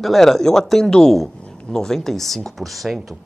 Galera, eu atendo 95%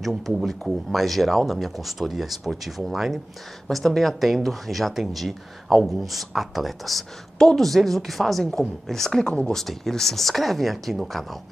de um público mais geral na minha consultoria esportiva online, mas também atendo e já atendi alguns atletas. Todos eles o que fazem em comum? Eles clicam no gostei, eles se inscrevem aqui no canal.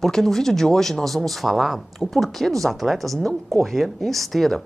Porque no vídeo de hoje nós vamos falar o porquê dos atletas não correr em esteira.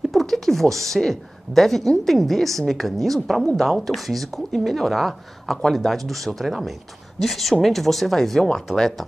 E por que que você deve entender esse mecanismo para mudar o teu físico e melhorar a qualidade do seu treinamento. Dificilmente você vai ver um atleta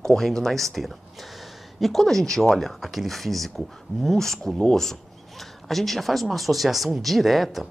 correndo na esteira. E quando a gente olha aquele físico musculoso, a gente já faz uma associação direta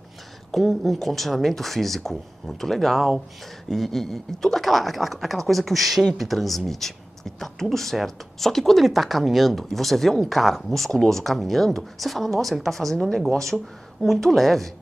com um condicionamento físico muito legal e, e, e toda aquela, aquela, coisa que o shape transmite. E tá tudo certo. Só que quando ele está caminhando e você vê um cara musculoso caminhando, você fala, nossa, ele está fazendo um negócio muito leve.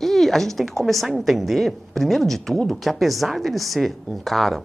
E a gente tem que começar a entender, primeiro de tudo, que apesar dele ser um cara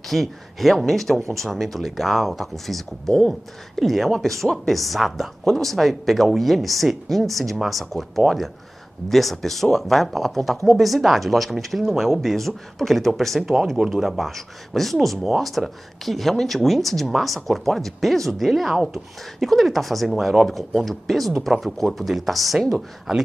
que realmente tem um condicionamento legal, está com um físico bom, ele é uma pessoa pesada. Quando você vai pegar o IMC, Índice de Massa Corpórea, dessa pessoa vai apontar como obesidade. Logicamente que ele não é obeso, porque ele tem o um percentual de gordura baixo. Mas isso nos mostra que realmente o índice de massa corpórea, de peso dele é alto. E quando ele está fazendo um aeróbico onde o peso do próprio corpo dele está sendo ali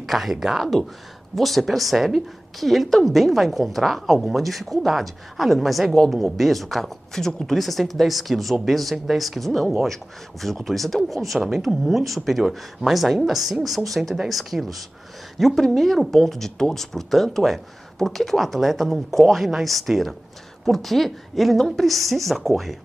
carregado, você percebe que ele também vai encontrar alguma dificuldade. Ah, Leandro, mas é igual de um obeso? Cara, fisiculturista 110 quilos, obeso 110 quilos. Não, lógico. O fisiculturista tem um condicionamento muito superior, mas ainda assim são 110 quilos. E o primeiro ponto de todos, portanto, é por que, que o atleta não corre na esteira? Porque ele não precisa correr.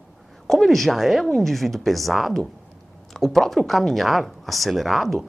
Como ele já é um indivíduo pesado, o próprio caminhar acelerado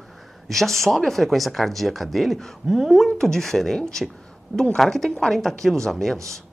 já sobe a frequência cardíaca dele muito diferente de um cara que tem 40 quilos a menos.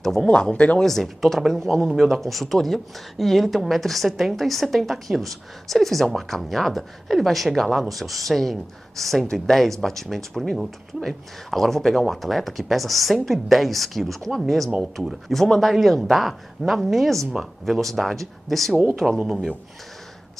Então vamos lá, vamos pegar um exemplo. Estou trabalhando com um aluno meu da consultoria e ele tem 1,70m e 70 quilos. Se ele fizer uma caminhada, ele vai chegar lá nos seus 100, 110 batimentos por minuto. Tudo bem. Agora eu vou pegar um atleta que pesa 110 quilos, com a mesma altura, e vou mandar ele andar na mesma velocidade desse outro aluno meu.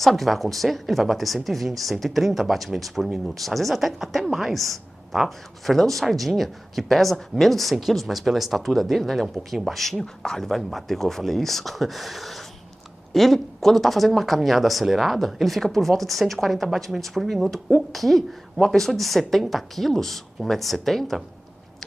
Sabe o que vai acontecer? Ele vai bater 120, 130 batimentos por minuto, às vezes até, até mais. Tá? Fernando Sardinha, que pesa menos de 100 quilos, mas pela estatura dele, né, ele é um pouquinho baixinho. Ah, ele vai me bater quando eu falei isso. Ele, quando está fazendo uma caminhada acelerada, ele fica por volta de 140 batimentos por minuto. O que uma pessoa de 70 quilos, 1,70m,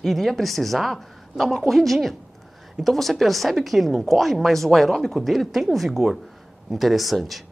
iria precisar dar uma corridinha. Então você percebe que ele não corre, mas o aeróbico dele tem um vigor interessante.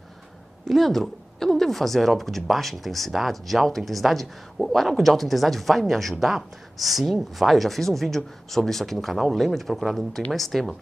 E Leandro, eu não devo fazer aeróbico de baixa intensidade, de alta intensidade? O aeróbico de alta intensidade vai me ajudar? Sim, vai. Eu já fiz um vídeo sobre isso aqui no canal. Lembra de procurar, não tem mais tema.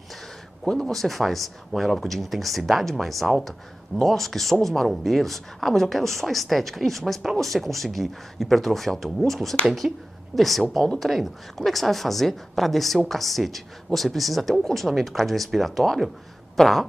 Quando você faz um aeróbico de intensidade mais alta, nós que somos marombeiros, ah, mas eu quero só estética. Isso, mas para você conseguir hipertrofiar o teu músculo, você tem que descer o pau no treino. Como é que você vai fazer para descer o cacete? Você precisa ter um condicionamento cardiorrespiratório para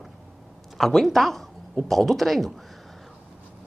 aguentar o pau do treino.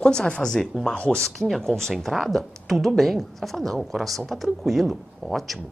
Quando você vai fazer uma rosquinha concentrada, tudo bem. Você vai falar, não, o coração está tranquilo, ótimo.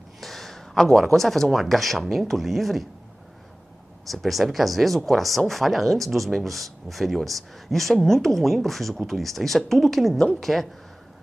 Agora, quando você vai fazer um agachamento livre, você percebe que às vezes o coração falha antes dos membros inferiores. Isso é muito ruim para o fisiculturista. Isso é tudo que ele não quer.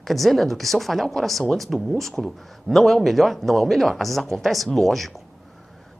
Quer dizer, Leandro, que se eu falhar o coração antes do músculo, não é o melhor? Não é o melhor. Às vezes acontece? Lógico.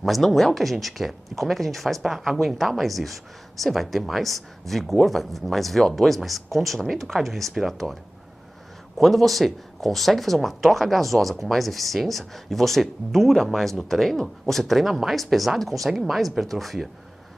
Mas não é o que a gente quer. E como é que a gente faz para aguentar mais isso? Você vai ter mais vigor, mais VO2, mais condicionamento cardiorrespiratório. Quando você consegue fazer uma troca gasosa com mais eficiência e você dura mais no treino, você treina mais pesado e consegue mais hipertrofia.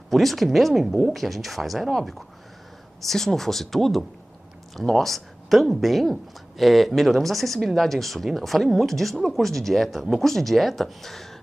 Por isso que mesmo em bulk a gente faz aeróbico. Se isso não fosse tudo, nós também é, melhoramos a sensibilidade à insulina. Eu falei muito disso no meu curso de dieta. No meu curso de dieta,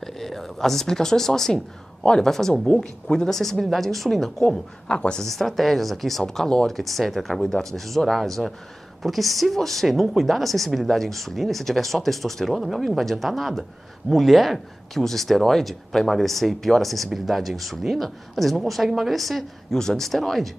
é, as explicações são assim: olha, vai fazer um bulk, cuida da sensibilidade à insulina. Como? Ah, com essas estratégias aqui, saldo calórico, etc., carboidratos nesses horários. Né? Porque se você não cuidar da sensibilidade à insulina, e se tiver só testosterona, meu amigo, não vai adiantar nada. Mulher que usa esteroide para emagrecer e piora a sensibilidade à insulina, às vezes não consegue emagrecer e usando esteroide.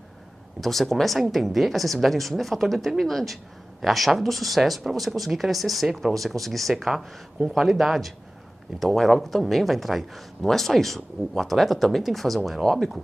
Então você começa a entender que a sensibilidade à insulina é fator determinante. É a chave do sucesso para você conseguir crescer seco, para você conseguir secar com qualidade. Então o aeróbico também vai entrar aí. Não é só isso. O atleta também tem que fazer um aeróbico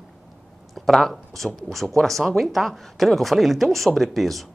para o seu, o seu coração aguentar. Porque lembra que eu falei? Ele tem um sobrepeso.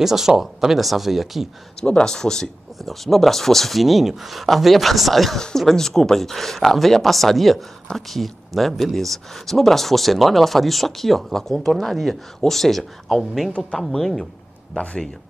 Pensa só, tá vendo essa veia aqui? Se meu braço fosse, não, se meu braço fosse fininho, a veia passaria, desculpa gente, a veia passaria aqui, né? Beleza. Se meu braço fosse enorme, ela faria isso aqui, ó, ela contornaria. Ou seja, aumenta o tamanho da veia,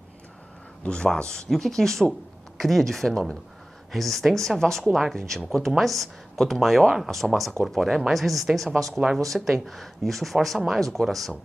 dos vasos. E o que que isso cria de fenômeno? Resistência vascular, que a gente chama. Quanto mais, quanto maior a sua massa corpórea é, mais resistência vascular você tem. E isso força mais o coração.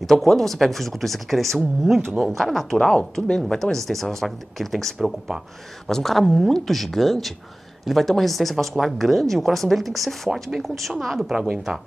Então, quando você pega um fisiculturista que cresceu muito, um cara natural, tudo bem, não vai ter uma resistência vascular que ele tem que se preocupar. Mas um cara muito gigante, ele vai ter uma resistência vascular grande e o coração dele tem que ser forte e bem condicionado para aguentar.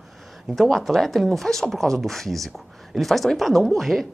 Então, o atleta ele não faz só por causa do físico, ele faz também para não morrer.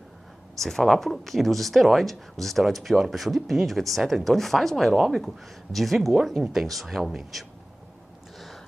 Você falar que ele usa esteroide, os esteroides pioram o perfil lipídico, etc. Então, ele faz um aeróbico de vigor intenso, realmente.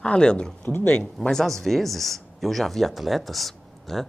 Ah, Leandro, tudo bem, mas às vezes eu já vi atletas, né?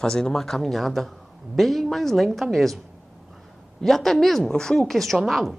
Fazendo uma caminhada bem mais lenta mesmo. E até mesmo, eu fui questioná-lo,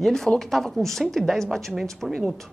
e ele falou que estava com 110 batimentos por minuto.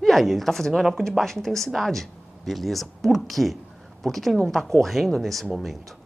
E aí, ele está fazendo um aeróbico de baixa intensidade. Beleza. Por quê? Por que, que ele não está correndo nesse momento?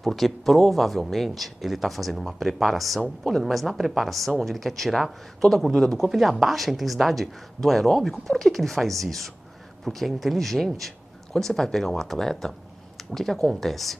Porque provavelmente ele está fazendo uma preparação, pô, mas na preparação, onde ele quer tirar toda a gordura do corpo, ele abaixa a intensidade do aeróbico. Por que, que ele faz isso? Porque é inteligente. Quando você vai pegar um atleta, o que, que acontece?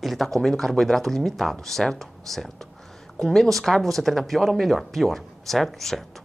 Ele está comendo carboidrato limitado, certo? Certo. Com menos carbo você treina pior ou melhor? Pior, certo? Certo.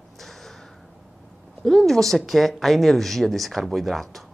Onde você quer a energia desse carboidrato?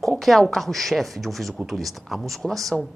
Qual que é o carro-chefe de um fisiculturista? A musculação.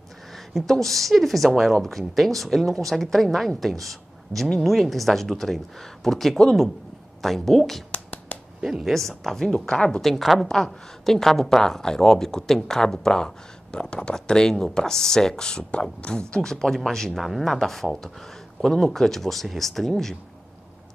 Então, se ele fizer um aeróbico intenso, ele não consegue treinar intenso. Diminui a intensidade do treino. Porque quando está em bulk, beleza, tá vindo carbo, tem carbo para tem carbo para aeróbico, tem carbo para para treino, para sexo, para tudo que você pode imaginar, nada falta. Quando no cut você restringe,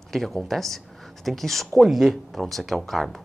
o que, que acontece? Você tem que escolher para onde você quer o carbo.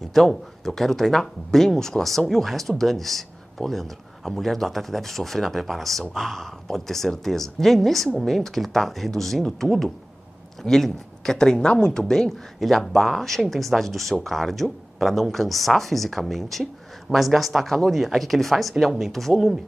Então, eu quero treinar bem musculação e o resto dane-se. Pô, Leandro, a mulher do atleta deve sofrer na preparação. Ah, pode ter certeza. E aí, nesse momento que ele está reduzindo tudo, e ele quer treinar muito bem, ele abaixa a intensidade do seu cardio para não cansar fisicamente mas gastar caloria. Aí o que, que ele faz? Ele aumenta o volume.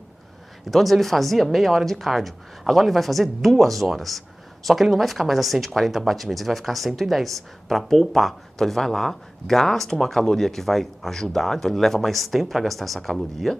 Então antes ele fazia meia hora de cardio. Agora ele vai fazer duas horas. Só que ele não vai ficar mais a 140 batimentos, ele vai ficar a 110 para poupar. Então ele vai lá, gasta uma caloria que vai ajudar, então ele leva mais tempo para gastar essa caloria.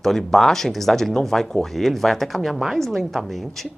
Então ele baixa a intensidade, ele não vai correr, ele vai até caminhar mais lentamente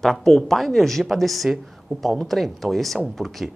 para poupar energia para descer o pau no treino. Então esse é um porquê.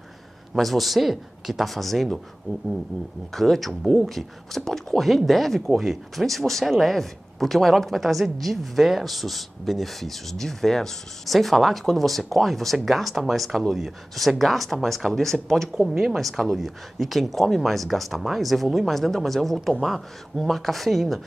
Mas você que está fazendo um, um, um, cut, um bulk, você pode correr e deve correr, principalmente se você é leve. Porque o aeróbico vai trazer diversos benefícios, diversos. Sem falar que quando você corre, você gasta mais caloria. Se você gasta mais caloria, você pode comer mais caloria. E quem come mais e gasta mais, evolui mais. Não, mas eu vou tomar uma cafeína,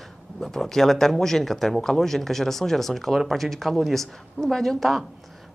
porque ela é termogênica, termocalogênica, geração, geração de calor a partir de calorias. Não vai adiantar.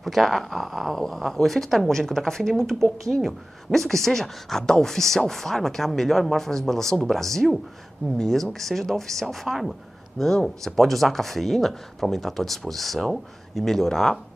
Porque a, a, a, o efeito termogênico da cafeína é muito pouquinho. Mesmo que seja a da Oficial Pharma, que é a melhor farmacêutica do Brasil, mesmo que seja da Oficial Pharma. Não, você pode usar a cafeína para aumentar a tua disposição e melhorar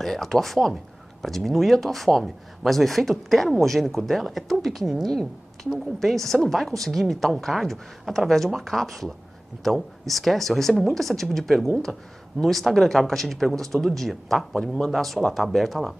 é, a tua fome, para diminuir a tua fome. Mas o efeito termogênico dela é tão pequenininho que não compensa. Você não vai conseguir imitar um cardio através de uma cápsula. Então, esquece. Eu recebo muito esse tipo de pergunta no Instagram, que abre caixinha de perguntas todo dia, tá? Pode me mandar a sua lá, tá aberta lá.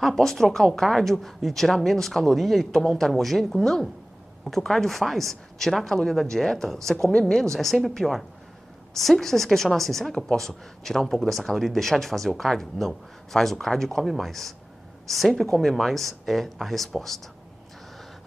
Ah, posso trocar o cardio e tirar menos caloria e tomar um termogênico? Não. O que o cardio faz, tirar a caloria da dieta, você comer menos, é sempre pior. Sempre que você se questionar assim, será que eu posso tirar um pouco dessa caloria e deixar de fazer o cardio? Não. Faz o cardio e come mais. Sempre comer mais é a resposta.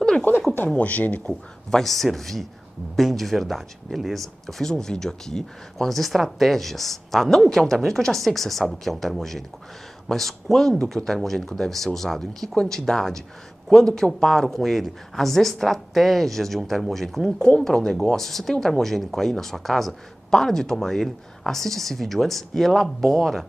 André, quando é que o termogênico vai servir bem de verdade. Beleza, eu fiz um vídeo aqui com as estratégias, tá? Não o que é um termogênico, eu já sei que você sabe o que é um termogênico. Mas quando que o termogênico deve ser usado? Em que quantidade? Quando que eu paro com ele? As estratégias de um termogênico. Não compra um negócio. Você tem um termogênico aí na sua casa, para de tomar ele, assiste esse vídeo antes e elabora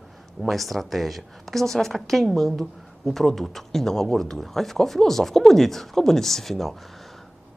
uma estratégia. Porque senão você vai ficar queimando o produto e não a gordura. Aí ficou filosófico, ficou bonito, ficou bonito esse final.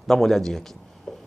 Dá uma olhadinha aqui.